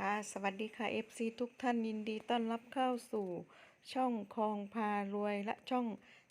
ค่ะสวัสดีค่ะ FC ทุกท่านยินดีต้อนรับเข้าสู่ช่องคลองพารวยและช่อง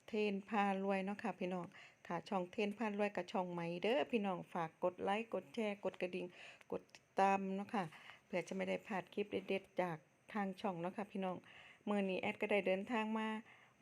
เทนพารวยเนาะค่ะพี่น้องค่ะช่องเทนพารวยกับช่องใหม่เด้อพี่น้องฝากกดไลค์กดแชร์กดกระดิ่งกดติดตามเนาะค่ะเพื่อจะไม่ได้พลาดคลิปเด็ดๆจากทางช่องเนาะค่ะพี่น้องเมื่อนี้แอดก็ได้เดินทางมา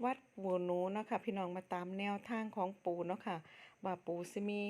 วัดปู่หนูเนาะค่ะพี่น้องมาตามแนวทางของปู่เนาะค่ะว่าปู่สิมี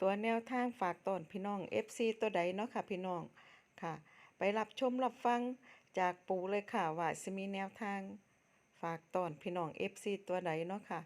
ตัวแนวทางฝากตอนพี่น้อง FC ตัวใดเนาะค่ะพี่น้องค่ะ ไปรับชมรับฟังจากปูเลยค่ะว่าจะมีแนวทาง ฝากตอนพี่น้อง FC ตัวใดเนาะค่ะ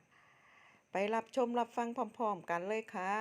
ไปรับชมรับฟังพร้อมๆ กันเลยค่ะ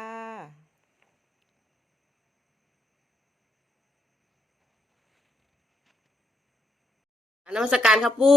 นมัสการครับปู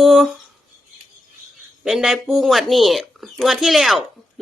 เป็นไดปูงวดนี่งวดที่แล้ว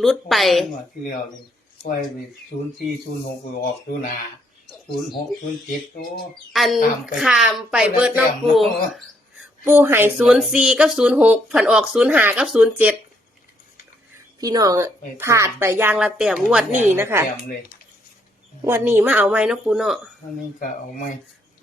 รุดไป หมดที่เรียวนี่ไว้ไปศูนย์สี่ศูนย์หกไปออกศูนย์ห้า ศูนย์หกศูนย์เจ็ดโอ้อันตามไปขามไปเบิดเนาะปูปูใหายศูนย์สี่กับศูนย์หกผันออกศูนย์ห้ากับศูนย์เจ็ดพี่น้องพลาดไปอยางละแต้มงวดนี้นะคะเตรียมเลยงวดนี้มาเอาไหมเนาะปูเนาะอันนี้ก็เอาไม่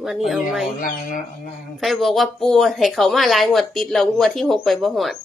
งวันนี้เอาไหมล่างนะเอาล่างใครบอกว่าปูให้เขามาหลายงวดติดแล้วงวดที่หกไปบ่หอด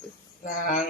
ล่าง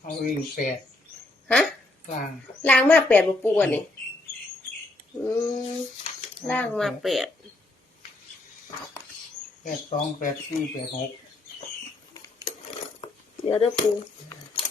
เอาวิ่งแปดฮะล่างล่างมาแปดบ่ปูอันนี้ อืมล่างมาแปดแปดสองแปดสี่แปดหกเดี๋ยวเด้อปู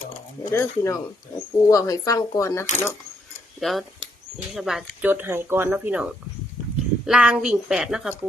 สองเดี๋ยวเด้อพี่น้องให้ปูเอาให้ฟังก่อนนะคะเนาะเดี๋ยวนี่ฉบาจดให้ก่อนเนาะพี่น้องลางวิ่งแปดนะคะ ปู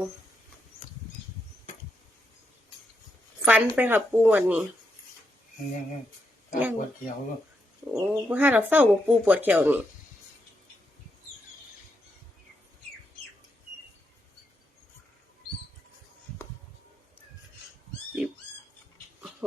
ฟันไปค่ะปูวันนี้ยังไงยังปวดเขียวโอ้ถ้าเราเศร้าบ่ปูปวดแขวนี่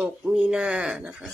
6 มีนานะคะ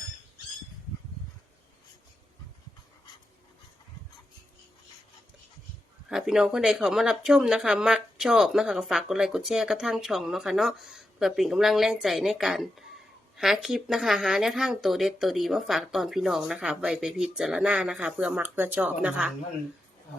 ค่ะพี่น้องคนใดขอมารับชมนะคะ มักชอบนะคะก็ฝากกดไลค์กดแชร์กระทั่งช่องเนาะคะ่ะเนาะเพื่อเป็นกำลังแรงใจในการหาคลิปนะคะ หาแนวทางตัวเด็ดตัวดีมาฝากตอนพี่น้องนะคะไว้ไปพิจารณานะคะ เพื่อมักเพื่อชอบนะคะมันเอา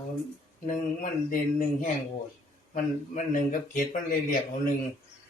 หนึ่งมันเด่นหนึ่งแห้งโหดมันมันหนึ่งกับเกล็ดมันเรียบๆเอาหนึ่ง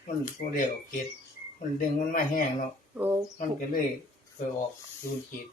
มันตัวเดียวกล็ดมันเด่งมันไม่แห้งเนาะ โอ้มันก็เลยไปออกดูเกต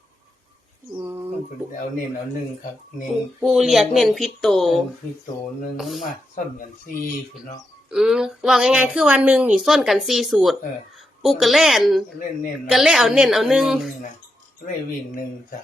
อืมมันเป็นเอาเน้นเอาหนึ่งครับเน้นปูปูเรียกเน้นพิษโตพี่โตหนึ่งมันมาส้นกันสี่คุณเนาะอืมว่าง่ายๆคือวันหนึ่งนี่ส้นกันสี่สูตร เออปูกระแล่น เล่นเน้นก็เลยเอาเน้นเอาหนึ่งนะเลยวิ่งหนึ่งจ้ะ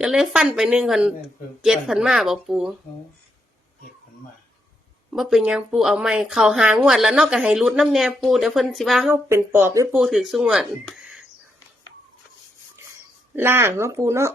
ก็เลยฟันไปหนึ่งคนเจ็ดพันมาบอกปูเอาเจ็ดพันมา ว่าเป็นหยังปูเอาไม่เขาหางวดแล้วเนอกจากให้รุดน้ำแน่ปูเดี๋ยวเพิ่นสิว่าเฮาเป็นปอบให้ปูถือสงวนล่างเนาะปูเนาะ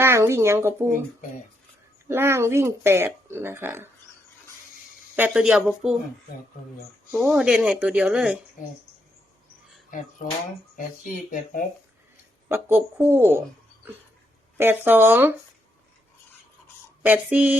ล่างวิ่งหยังกับปูวิ่งแปดล่างวิ่งแปดนะคะแปดตัวเดียวบ่ปูอืมแปดตัวเดียวโอ้เด่นให้ตัวเดียวเลย แปดแปดสองแปดสี่แปดหกประกบคู่แปดสองแปดสี่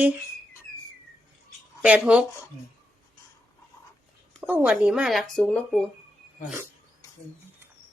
แปดหกอืม โอ้วันนี้มาหลักสูงเนาะปูอะ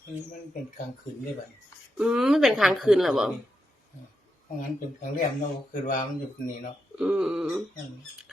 มันมันเป็นกลางคืนได้ไหมอืมไม่เป็นค้างคืนเหรอบ่เพราะงั้นเป็นกลางแรมเนาะคือว่ามันอยู่นี่เนาะอืมอืม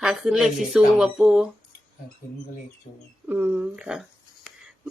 ค้างคืนเลขสิสูงบ่ปู กลางคืนก็เลยจูงอืมค่ะ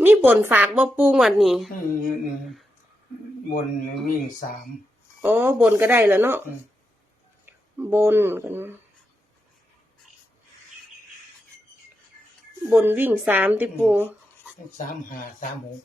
มีบนฝากบ่ปูงวันนี้อืมอืมบนวิ่งสามอ๋อบนก็ได้แล้วเนาะ อืมบนกันนะ บนวิ่งสามติปูสามหาสามหก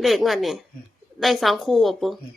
เลขงวันนี้อืมได้สองคู่อะปูอืม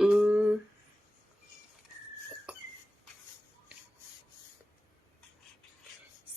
อืม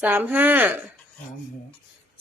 สามห้าสามหก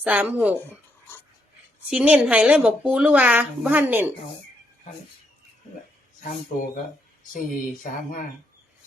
สามหกสิเน้นให้เลยบอกปูหรือว่าบ้านเน้นเอาอันสามตัวก็สี่สามห้า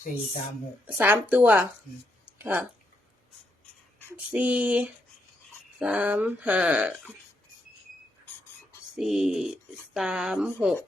สี่สามหกสามตัวอืมค่ะ สี่สามห้าสี่สามหก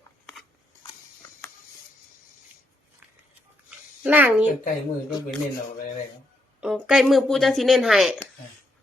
ล่างนี้ใกล้ๆมือต้องไปเน้นเอาอะไรอะไรครับโอ้ใกล้มือปูจังสิเน้นให้อะ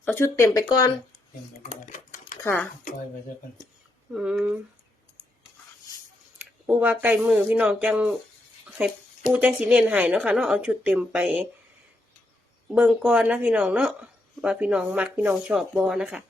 เอาชุดเต็มไปก่อน เต็มไปหมดค่ะปล่อยไปซะกันอืมปูว่าไก่มือพี่น้องจังให้ปูจังสิเน้นให้เนาะค่ะเนาะเอาชุดเต็มไป เบิ่งก่อนนะพี่น้องเนาะ ว่าพี่น้องมักพี่น้องชอบบอนะคะ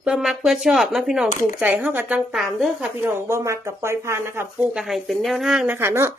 เพื่อมักเพื่อชอบนะพี่น้องถูกใจเฮากับจังตามเด้อค่ะ พี่น้องบ่มักกับปล่อยผ่านนะคะปูกระให้เป็นแนวทางนะคะ เนาะ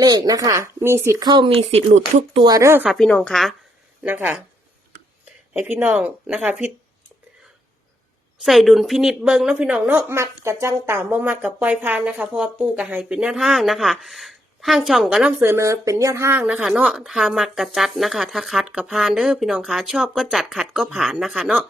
เลขนะคะ มีสิทธิ์เข้ามีสิทธิ์หลุดทุกตัวเด้อค่ะ พี่น้องคะนะคะให้พี่น้องนะคะพิใส่ดุลพินิจเบิงเนาะพี่น้องเนาะมักกับจังตามบ่มักกับปล่อยผ่านนะคะเพราะว่าปูกระให้เป็นแนวทางนะคะ ทางช่องก็นำเสนอเป็นแนวทางนะคะ เนาะถ้ามักกะจัดนะคะ ถ้าคัดกับผ่านเด้อพี่น้องคะชอบก็จัดขัดก็ผ่านนะคะ เนาะ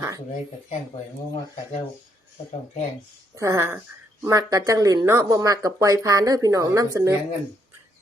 ค่ะสุดเลยก็แท่งไปเพราะว่ากัดเจ้าก็ต้องแท่งค่ะมักกะจังหลินเนาะบ่มักกับปล่อยผ่านเด้อพี่น้องนำเสนอสียเงิน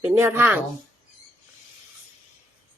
เป็นแนวทาง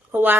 เพราะว่า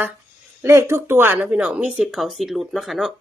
เลขทุกตัวนะพี่น้องมีสิทธิ์เขาสิทธิ์หลุดเนาะคะเนาะ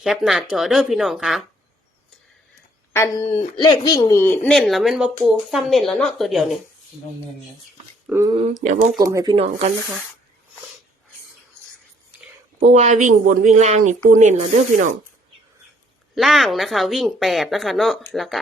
แคปหน้าจอเด้อพี่น้องคะอันเลขวิ่งนี่เน้นแล้วแม่นบ่ปูซ้ำเน้นแล้วเนาะตัวเดียวนี่ ต้องเงินนะอืมเดี๋ยววงกลมให้พี่น้องกันนะคะ ปูว่าวิ่งบนวิ่งล่างนี่ปูเน้นล้วเด้อพี่น้อง ล่างนะคะ วิ่งแปดนะคะ เนาะแล้วก็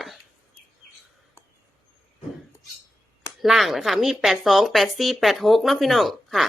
ล่างนะคะ มีแปดสองแปดสี่แปดหกเนาะพี่น้องค่ะ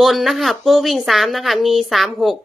บนนะคะปูวิ่งสามนะคะ มีสามหก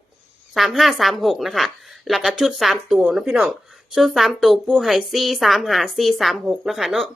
สามห้าสามหกนะคะแล้วก็ชุดสามตัวเนาะพี่น้อง ชุดสามตัวปูไห่สี่สามหาสี่สามหกนะคะ เนาะ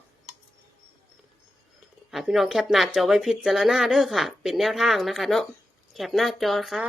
พี่น้องแคปหน้าจอไว้พิจารณาเด้อค่ะ เป็นแนวทางนะคะ เนาะแคปหน้าจอค่ะ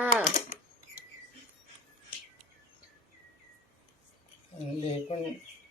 เด็กมัน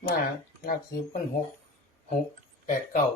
มาลักสิบมันหกหกแปดเก้า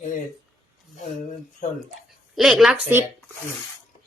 เอ้ยมันชนเลขหลักสิบอืม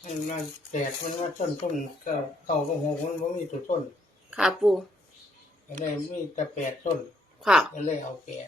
มันมาแปดมันมาชนต้นก็เก้าก็หกมันไม่มีตัวต้น ค่ะปูก็เลยมีแต่แปดต้น ค่ะก็เลยเอาแปด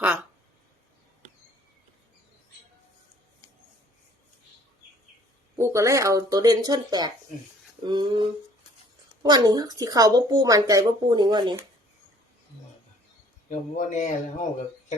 ค่ะ ปูก็เลยเอาตัวเด่นชนแปดอืมงวันนี้สิเขาบ่ปูมันใจบ่ปูนี่งวันนี้ก็ว่าแน่แล้วเขาก็แค่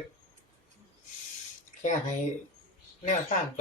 แค่ให้แนวทางไป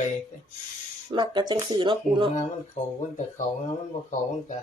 มักกะจังสีเนาะปูเนาะงานมันเขามันแต่เขางานมันบ่เขามันแต่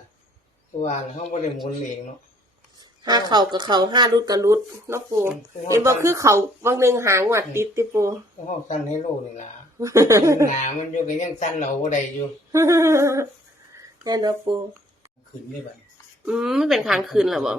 คือว่าเขาบ่ได้หมุนเองเนาะห้าเข่ากับเข่าห้ารุดกับรุดเนาะปูเห็นบ่คือเขาบางหนึงหางวัดติดติปูเขาสั้นให้โลนี่ล่ะ หนามันอยู่ก็ยังสั้นเราบ่ได้อยู่แน่นอนปูขึ้นได้บัดอืมมันเป็นค้างคืนเหรอบ่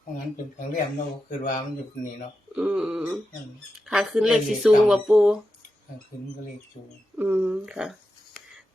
เพราะงั้นเป็นครั้งแรกเราะคือว่ามันอยู่นี่เนาะอืมนั่นค้างคืนเลขสิสูงกว่ปูครั้งขึ้นก็เลยจูงอืมค่ะ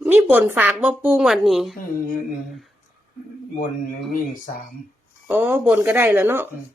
มีบนฝากบ่ปูงวันนี้อืมอืมบนวิ่งสามอ๋อบนก็ได้แล้วเนาะอืม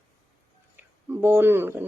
บนกัน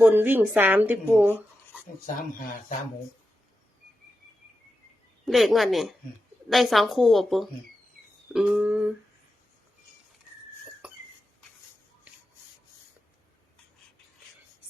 บนวิ่งสามติปูสามห้าสามหกเลขวันนี้อืมได้สองคู่อะปูอืมอืม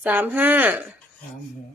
สามห้าสามหก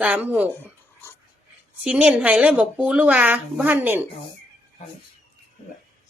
สามหกสิเน้นให้เลยบอกปูหรือว่าบ้านเน้นเอาอัน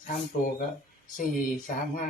สามตัวก็สี่สามห้า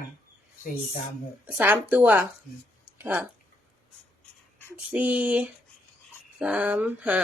สี่สามหกสามตัวอืมค่ะ สี่สามห้า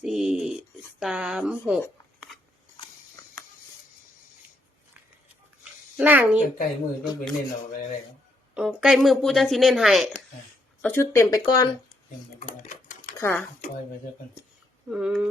สี่สามหกล่างนี้ใกล้ๆมือต้องไปเน้นเอาอะไรอะไรเนาะอ๋อใกล้มือปูจังสิเน้นให้อะเอาชุดเต็มไปก่อน เต็มไปด้วยค่ะปล่อยไปเจอกันอืม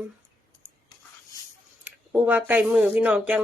ปูว่าไก่มือพี่น้องจัง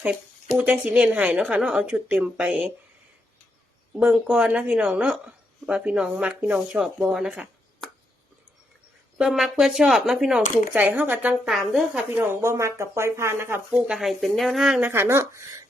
ให้ปูจังสิเน้นให้เนาะค่ะเนาะเอาชุดเต็มไป เบิ่งก่อนนะพี่น้องเนาะ ว่าพี่น้องมักพี่น้องชอบบอนะคะ เพื่อมักเพื่อชอบนะพี่น้องถูกใจเฮากับจังตามเด้อค่ะ พี่น้องบ่มักกับปล่อยผ่านนะคะปูก็ให้เป็นแนวทางนะคะ เนาะ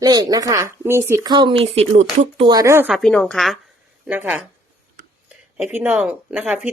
เลขนะคะ มีสิทธิ์เข้ามีสิทธิ์หลุดทุกตัวเด้อค่ะ พี่น้องคะนะคะ ให้พี่น้องนะคะพิ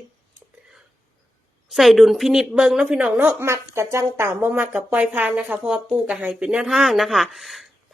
ใส่ดุลพินิจเบิงเนาะพี่น้องเนาะมักกะจังตามบ่มักกับปล่อยผ่านนะคะ เพราะว่าปู่กะให้เป็นแนวทางนะคะ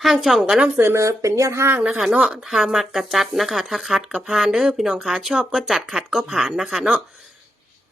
ทางช่องก็นำเสนอเป็นแนวทางนะคะ เนาะถ้ามักกะจัดนะคะ ถ้าคัดกะผ่านเด้อพี่น้องคะชอบก็จัดขัดก็ผ่านนะคะ เนาะ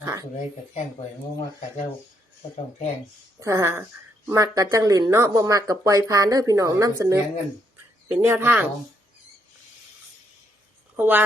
ค่ะสุดเลยก็แท่งไปเพราะว่ากัดเจ้าก็ต้องแท่งค่ะมักกะจังหลินเนาะบ่มักกับปล่อยผ่านเด้อพี่น้องนำเสนอสียเงินเป็นแนวทาง เพราะว่า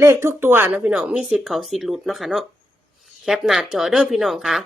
เลขทุกตัวนะพี่น้องมีสิทธิ์เขาสิทธิ์หลุดเนาะค่ะเนาะแคปหน้าจอเด้อพี่น้องคะ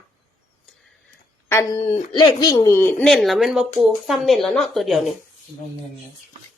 อันเลขวิ่งนี่เน้นแล้วแม่นบ่ปูซ้ำเน้นแล้วเนาะตัวเดียวนี่ต้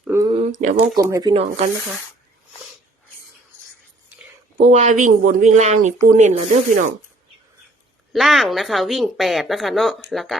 อืมเดี๋ยววงกลมให้พี่น้องกันนะคะ ปูว่าวิ่งบนวิ่งล่างนี่ปูเน้นแล้วเด้อพี่น้อง ล่างนะคะ วิ่งแปดนะคะ เนาะแล้วก็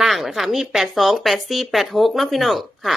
ล่างนะคะ มีแปดสองแปดสี่แปดหกเนาะพี่น้องค่ะ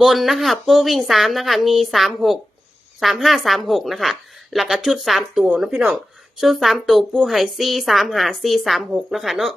บนนะคะปูวิ่งสามนะคะ มีสามหกสามห้าสามหกนะคะแล้วก็ชุดสามตัวเนาะพี่น้อง ชุดสามตัวปูไห่สี่สามหาสี่สามหกนะคะ เนาะ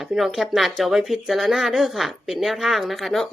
ค่ะพี่น้องแคปหน้าจอไว้พิจารณาเด้อค่ะ เป็นแนวทางนะคะ เนาะ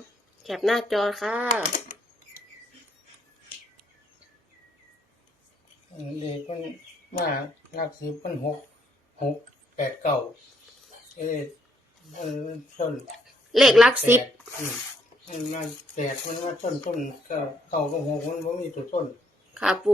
แคปหน้าจอค่ะเลขมันมาหลักสิบมันหกหกแปดเก้าเอ้มันต้นเลขหลักสิบแปดอืมมันมาแปดมันมาต้นต้นเก้าเก้ากับหกมันไม่มีตัวต้นค่ะปู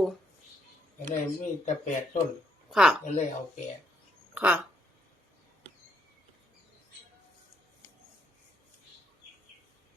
ก็เลยมีแต่แปดต้นค่ะก็เลยเอาแปดค่ะ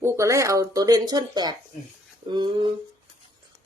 ปูก็เลยเอาตัวเด่นชนแปดอืมอืม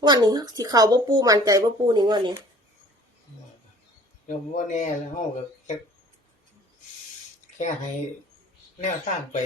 งวันนี้ที่เขาบ่ปูมันใจบ่ปูนี่งวันนี้ก็ว่าแน่แล้วเขาก็แค่แค่ให้แนวทางไป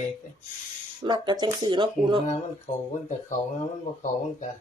มักกะจังสีเนาะปูเนาะมามันเขามันแต่เขานะมันบ่เขามันแต่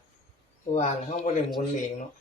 ตัวอ่านเขาบ่ได้หมุนเองเนาะ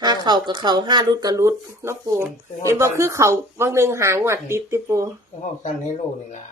ห้าเขากับเขาห้ารุดกับรุดเนาะปูอืมเห็นบอกคือเขาบางหนึ่งหางวัดติดติปูเขาสั้นให้โลนี่ล่ะ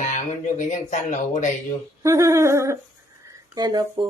หนามันอยู่ก็ยังสั้นเราบ่ได้อยู่นั่นเนาะปู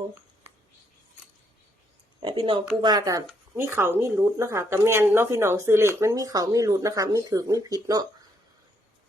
แต่พี่น้องปูว่ากับมีเขามีรุดนะคะกับแมนเนาะพี่น้องซื้อเหล็กมันมีเขามีรุดนะคะม่ถือม่ผิดเนาะ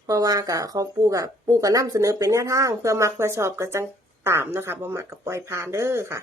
เพราะว่ากับของปูกับปูกับนํเสนอเป็นแนวทาง เพื่อมักเพื่อชอบกับจังตามนะคะบ่มักกับปล่อยผ่านเด้อค่ะ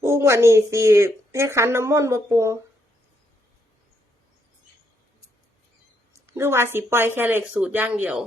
ปูว่านี้สิให้คันน้ำมนต์บ่ปู หรือว่าสิปล่อยแค่เลขสูตรอย่างเดียว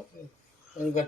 มันก็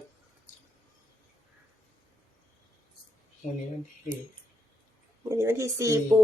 วันนี้มันที่วันนี้วันที่สี่อืมปู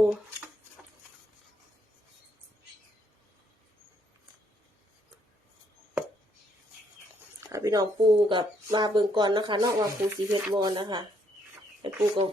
ค่ะพี่น้องปูกับมาเบิ่งก่อนนะคะนอกว่าปูสีเพชรวอนนะคะไอ้ปูก็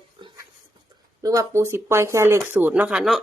หรือว่าปูสิปล่อยแค่เลขสูตรเนาะคะเนาะ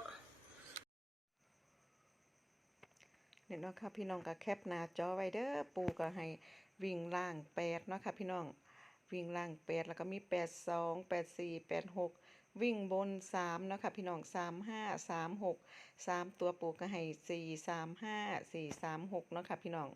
เนี่ยเนาะค่ะพี่น้องก็แคปหน้าจอไว้เด้อปูก็ให้วิ่งล่างแปดเนาะค่ะพี่น้องวิ่งล่างแปดแล้วก็มีแปดสองแปดสี่แปดหกวิ่งบนสามเนาะค่ะพี่น้องสามห้าสามหกสามตัวปูก็ให้สี่สามห้าสี่สามหกเนาะค่ะพี่น้อง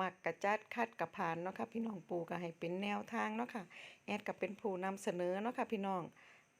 มักกระจัดคัดกระพานเนาะค่ะพี่น้องปูก็ให้เป็นแนวทางเนาะค่ะแอดก็เป็นผู้นำเสนอเนาะค่ะพี่น้อง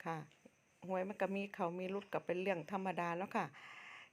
ค่ะหวยมันก็มีเขามีรุดก็เป็นเรื่องธรรมดาแล้วค่ะ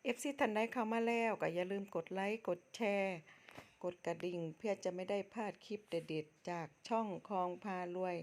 เอฟซีท่านใดเข้ามาแล้วก็อย่าลืมกดไลค์กดแชร์ กดกระดิ่งเพื่อจะไม่ได้พลาดคลิปเด็ดๆจากช่องคลองพารวย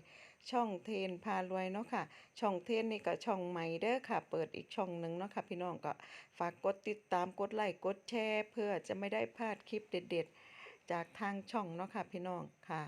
ช่องเทนพารวยเนาะค่ะ ช่องเทนนี่ก็ช่องใหม่เด้อค่ะ เปิดอีกช่องหนึ่งเนาะค่ะพี่น้องก็ฝากกดติดตามกดไลค์กดแชร์ เพื่อจะไม่ได้พลาดคลิปเด็ด ๆ จากทางช่องเนาะค่ะพี่น้องค่ะ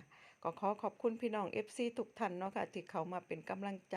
ก็ขอขอบคุณพี่น้อง FC ทุกท่านเนาะค่ะที่เขามาเป็นกำลังใจ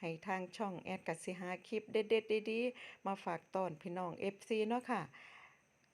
ให้ทางช่องแอดกัสิหาคลิปเด็ดๆดีๆมาฝากตอนพี่น้อง FC เนาะค่ะ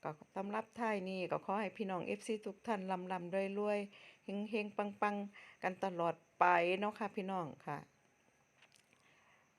ก็สำหรับท้ายนี้ก็ขอให้พี่น้อง FC ทุกท่านลำลำรวยรวยๆเฮงเฮงปังปังๆกันตลอดไปเนาะค่ะพี่น้องค่ะ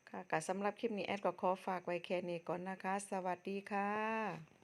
ค่ะก็สำหรับคลิปนี้แอดก็ขอฝากไว้แค่นี้ก่อนนะคะ สวัสดีค่ะ